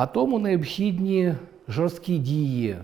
А тому необхідні жорсткі дії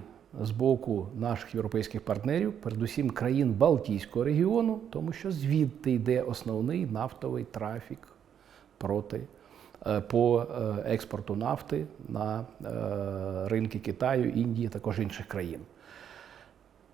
з боку наших європейських партнерів, передусім країн Балтійського регіону, тому що звідти йде основний нафтовий трафік проти е, по е, експорту нафти на е, ринки Китаю, Індії, також інших країн.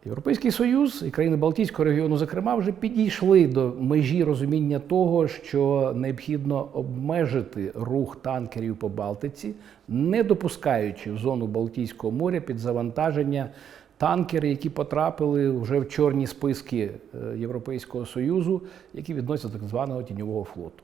Європейський Союз і країни Балтійського регіону, зокрема, вже підійшли до межі розуміння того, що необхідно обмежити рух танкерів по Балтиці, не допускаючи в зону Балтійського моря під завантаження танкери, які потрапили вже в чорні списки е, Європейського Союзу, які відносяться до так званого тіньового флоту.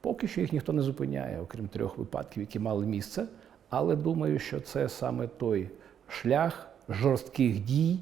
Поки що їх ніхто не зупиняє, окрім трьох випадків, які мали місце. Але думаю, що це саме той шлях жорстких дій,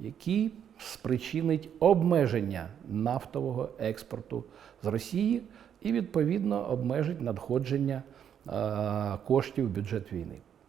який спричинить обмеження нафтового експорту з Росії і, відповідно, обмежить надходження е, коштів в бюджет війни.